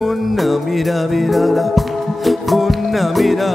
Funamira birala, funamira,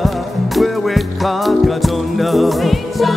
wewe kakatonda. Nenda,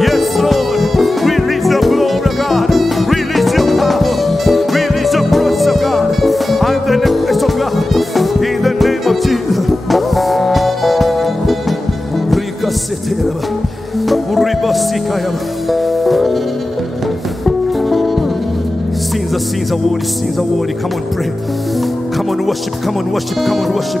worship. Come on worship. Come on worship.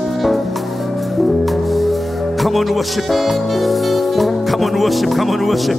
Come on worship. Come on worship. Come on worship.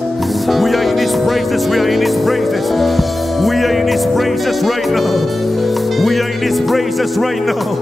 We are in his praises. We are in his praises. We are in his praises right now. We are in his praises right now.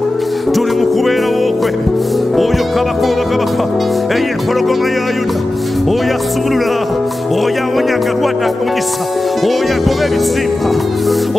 Tuli mu kubeera wokwe. Oyo kabaka obakabaka eyempologoma ya yuda. Oyo asumulula oyo awonya agalwadde agawunyisa oyo agoba ebisimba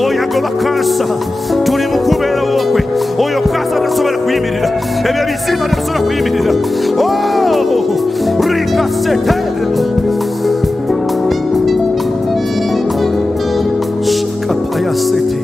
oyo agoba kansa tuli mu kubeera wokwe oyo kansa tasobola kuyimirira. Ebyo ebisimba tebisobola kuyimirira. Oh, rikaseterebo shakapayasete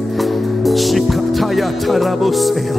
shikatayatarabosea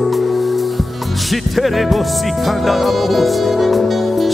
shiterebosikandaraboose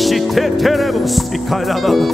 shiteterebosikadababa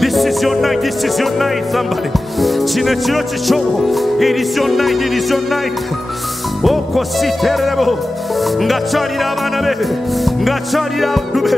this is your night this is your night somebody. It is your night it is your night. Oh, Okositererebo ngakyalira abaana be. Ngakyalira abaddu be.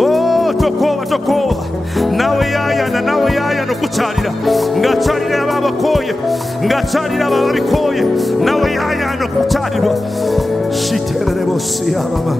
Oh, tokoowa tokoowa nawe yaayana nawe yaayana okukyalira ngakyalira abo abakooye ngakyalira abo ababikooye nawe yaayana okukyalirwa shitererebo-siyabama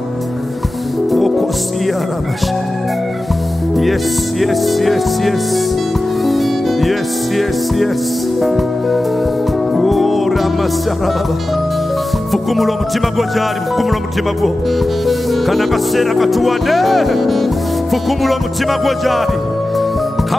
okosiyaramasha yes yes yes yes. Yes yes yes. Oh, ramasarababa fukumula omutima gwo gyali. Fukumula omutima gwo. Kana kaseera katuwadde Come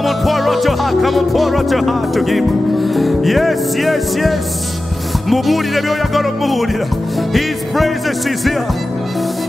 on, pour out your heart. Come on, pour out your heart to him. Yes, yes, yes. Mubuulire by'oyagala omubuulira. His praises is here.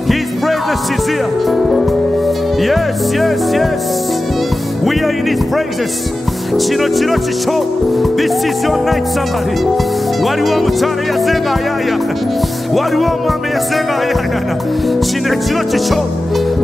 His praises is here. Yes, yes, yes. We are in his praises. Kino kiro kikyo. This is your night, somebody. Waliwo omukyala eyazenga ayaayana.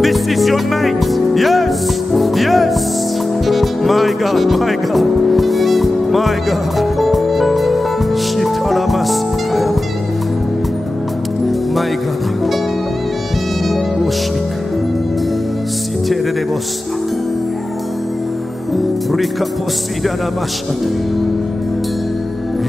This is your night. Yes, yes. My God, my God, my God. Shitaramasaya. My God. Oshika. Sitererebosa. Rikaposira ramasha.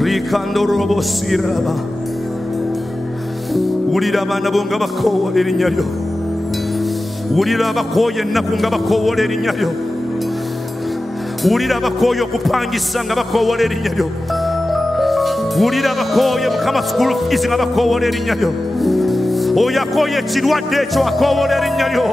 Rikandorobosiraba. Wulira abaana bo nga bakoowola erinnya lyo. Wulira abakooye ennaku nga bakoowola erinnya lyo. wulira abakooye okupangisa nga bakoowola erinnya lyo. Wulira abakooye mukama sukulu fizi nga bakoowola erinnya lyo. Oyo akooye ekirwadde ekyo akoowola erinnya lyo.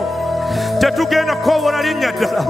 Tetugenda kukoowola linnya ddala.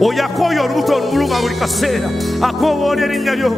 Oyo akooye olubuto olumuluma buli kaseera akoowola erinnya lyo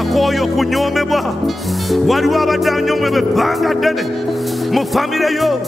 akooye okunyoomebwa waliwo abadde anyoomebwa ebbanga ddene mu famire yo.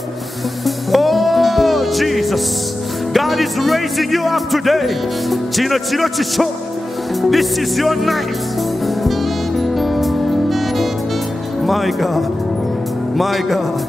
Oh jesus. God is raising you up today. Kino kiro kikyo. This is your night. My god. My god.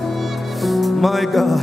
My god.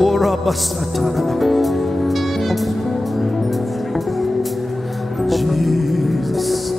Orabasatara jesus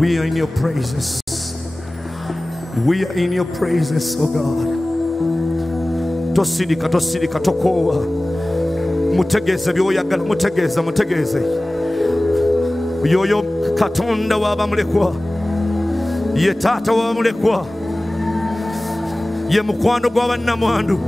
we are in your praises. We are in your praises oh god. Tosirika tosirika tokoowa mutegeeze byoyagala mutegeeze mutegeeze yoyo katonda w'abamulekwa ye taata w'abamulekwa ye mukwano gw'abannamwandu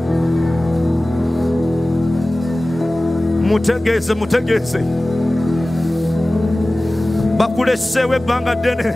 mutegeeze mutegeeze bakuleseewo ebbanga ddene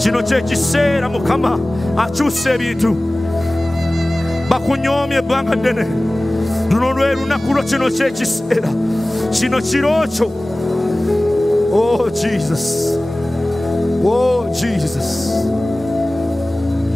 kino kyekiseera mukama akyusa ebintu bakunyoomya ebbanga ddene luno lwe lunaku lwo kino kyekiseera kino kiro kyo o jesus. O jesus.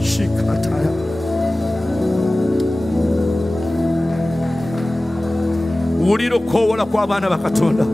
Shikataya. Wulira okukoowola kw'abaana ba katonda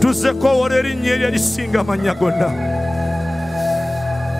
tuzze koowola erinnya eryo erisinga amannya gonna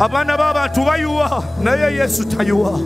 abaana b'abantu bayuwa naye yesu tayuwa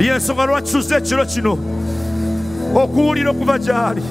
yensonga lwaki tuzze ekiro kino okuwulira okuva gy'ali.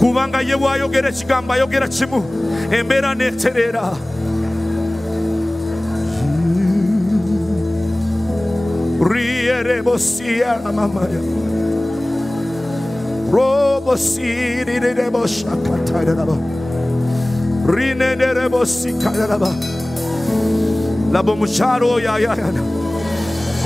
Kubanga ye bwayogera ekigambo ayogera kimu. Embeera neetereera rierebosiaramamaya rinederebosikaraba laba omukyalo oyo ayayana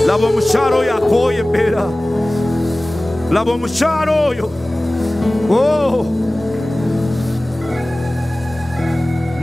laba omukyalo oyo akooye embeera laba omukyalo oyo oh.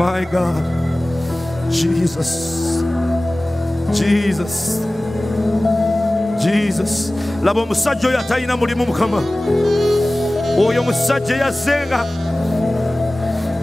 my god. Jesus. Jesus. Jesus. Laba omusajja oyo atalina mulimu mukama oyo musajja eyazenga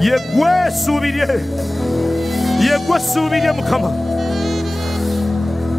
yegwe esuubirye yegwe esuubirye mukama.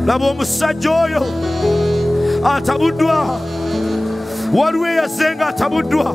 Laba omusajja oyo atabuddwa. Waliwo eyazenga atabuddwa.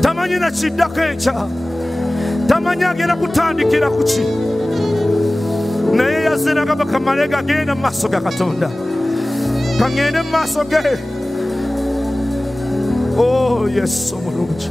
Tamanyi nakiddako enkya. Tamanyi agenda kutandikira ku ki. Naye yazze nagamba kamale gagenda mu maaso ga katonda. Kaŋŋende mu maaso ge o yesu omulungi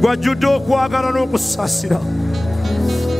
gwajjudde okwagala n'okusaasira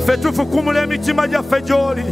ffe tufukumula emitima gyaffe gy'oli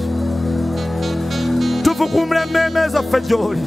tufukumula emmeeme zaffe gy'oli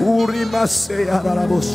urimaseyararabos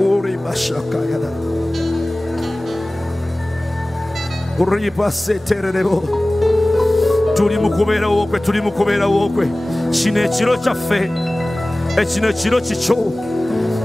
uribashakayara ribasetererebo tuli mu kubeerawo kwe tuli mu kubeerawo kwe kino ekiro kyaffe ekino ekiro kikyo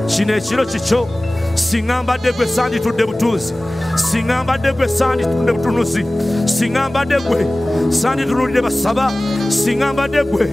kino ekiro kikyo. Singa mbadde gwe sanditudde butuuzi singa mbadde gwe sanditudde butunuzi singa mbadde gwe sanditunulidde basaba singa mbadde gwe.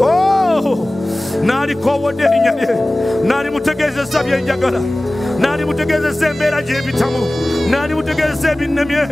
Oh! n'alikoowodde erinnya lye n'alimutegeezeza byenjagala n'alimutegeezeza embeera gy'ebitamu n'alimutegeezeza ebinnemye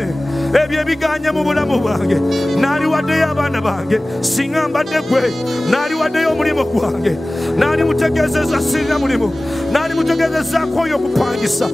ebyo ebiganye mu bulamu bwange. N'aliwaddeyo abaana bange singa mbadde gwe n'aliwaddeyo omulimu gwange. N'alimutegeezeza sirina mulimu. N'alimutegeezezaako oyo okupangisa.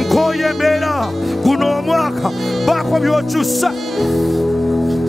Nk'oyo embeera. Guno omwaka baako byokyusa.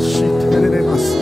Shitereremasa.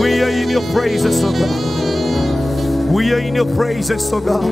We are in your praises, oh God. We are in your praises, oh God.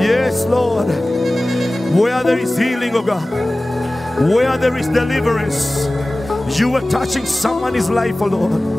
Yes, Lord. Where there is healing, oh God. Where there is deliverance, you are touching someone's life, oh Lord.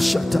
Rikasetete alabashata.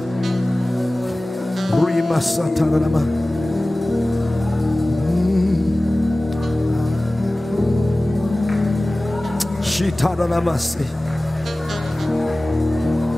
Rimasata rama. Mm. Shitara namase.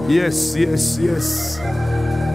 Yes, yes, yes.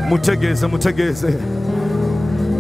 Mutegeeze, mutegeeze.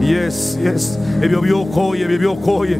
Yes, yes. Ebyo byokooye, ebyo byokooye.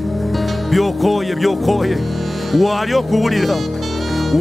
Byokooye, byokooye. Waali okuwulira.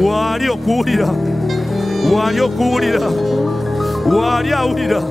Waali okuwulira. Waali okuwulira. Waali awulira.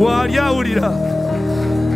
wali awulira.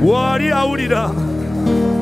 wali awulira.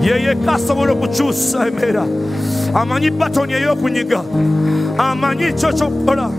Ye yekka asobola okukyusa embeera. Amanyi batoni ey'okunyiga. Amanyi kyo ky'okukola.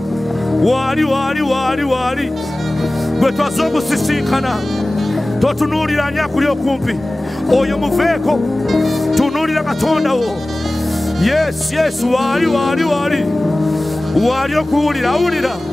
wali waali waali waali gwe twaze ogusisinkana totunuulira ani okumpi oyo muveeko tunuulira katonda wo yes yes wali waali waali waali okuwulira awulira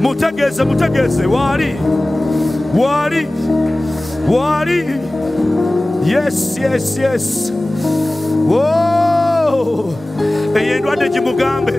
mutegeeze mutegeeze waali waali waali yes yes yes. Oh! eyo endwadde gimugambe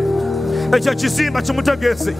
ekyo kizimba kimutegeeze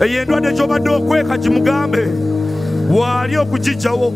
eyo endwadde gyobadde okweka gimugambe waali okugijjawo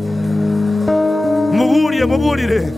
mubuulire mubuulire.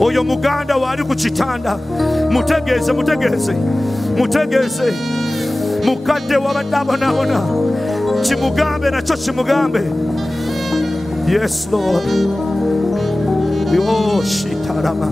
Oyo muganda waali ku kitanda. Mutegeeze mutegeeze mutegeeze mukadde wabadde abonaabona kimugambe nakyo kimugambe yes lord. Yo shitarama.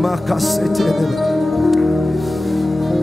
Makaseterera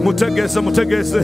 mutegeeze mutegeeze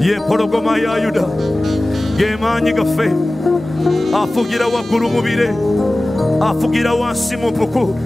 yempologoma ya yuda. Ge maanyi gaffe afugira waggulu mubire. Afugira wansi mu mpuku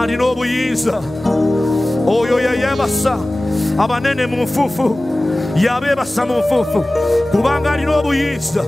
alina obuyinza oyo yeyeebasa abanene mu nfuufu yabeebasa mu nfuufu kubanga alina obuyinza.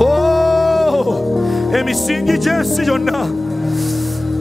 Oh, emisingi gy'ensi yonna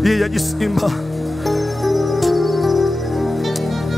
ye yagisimba.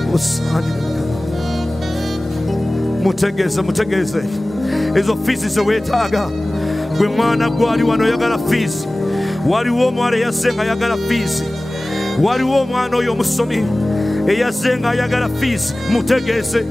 Mukama. mutegeeze mutegeeze. Ezo fiizi zeweetaaga gwe mwana gwali wano oyagala fiizi. Waliwo omwana eyazze nga ayagala fiizi. Waliwo omwana oyo omusomi eyazze nga ayagala fiizi. Mutegeeze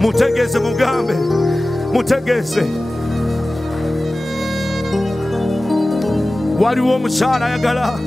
mutegeeze mugambe mutegeeze waliwo omukyala ayagala.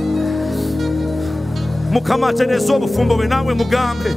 Mukama atereeza obufumbo bwe naamwe mugambe.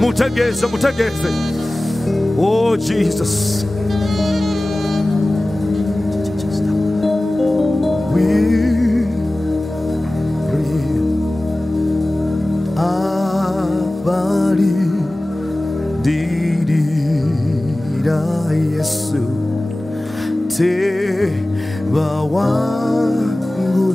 Mutegeeze mutegeeze oh jesus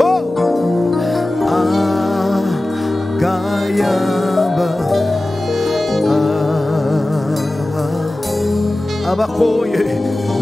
Oh! Ah. abakoye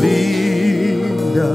linda.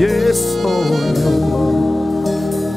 Yesu oyo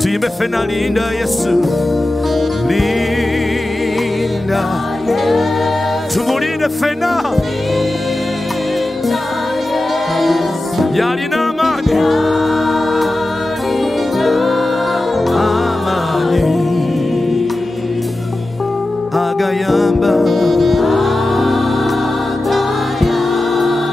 tuyimbe fena linda yesu. Linda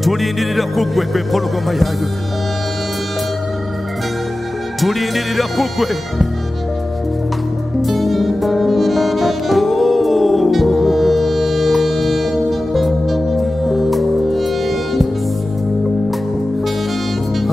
tulindirira kugwe kwempologoma yayo. Tulindirira kugwe oh.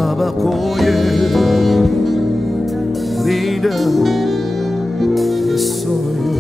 abakoye. Linda. Yesoyo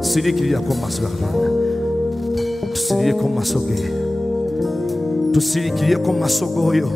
sirikirira ko maso açougueiro. Tu se cria como açougueiro.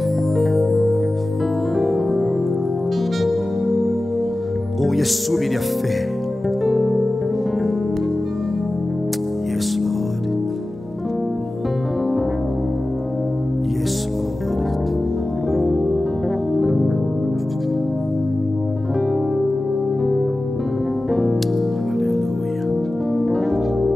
Ou oh, ia subir a fé.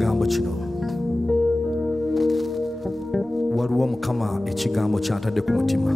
Ekigambo kino. Waliwo mukama ekigambo kyantadde ku mutima.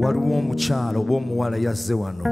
Waliwo omukyala oba omuwala yazze wano.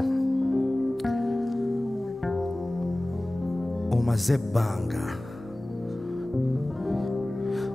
Omaze ebbanga.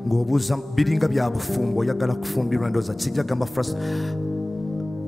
Ng'obuuza biringa bya bufumbo oyagala kufumbirwa ndooza kijja gamba frus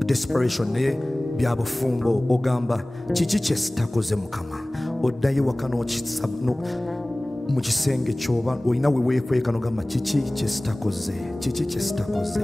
desperation naye bya bufumbo ogamba kiki kye sitakoze mukama oddayo waka mu kisenge kyoba olina we weekweka nogamba kiki kyesitakoze kiki kyesitakoze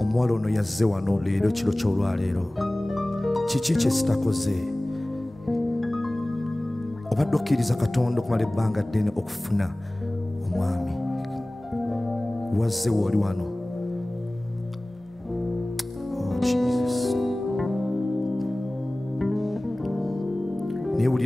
omuwala ono yazze wano leero kiro kyolwaleero. Kiki kyesitakoze obadde okkiriza katonda okumala ebbanga ddene okufuna omwami. Wazze wooli wano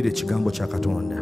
neewulira ekigambo kya katonda.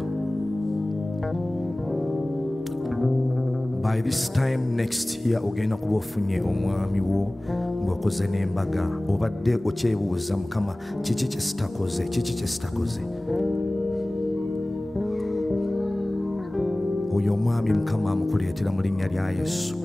By this time next year ogenda kuba ofunye omwami wo ng'okoze n'embaga. Obadde okyebuuza mukama kiki kyesitakoze kiki kyesitakoze oyo omwami mukama amukuleetera mu linnya lya yesu.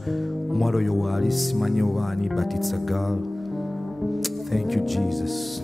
Omuwala oyo waali simanyi obaani but its a girl. Thank you jesus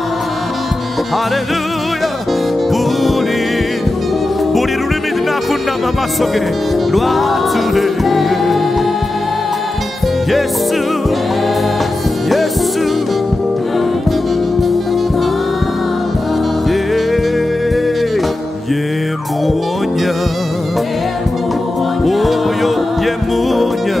yemuonya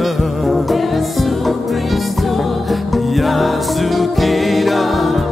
yazukira mu bafu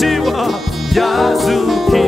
父は安き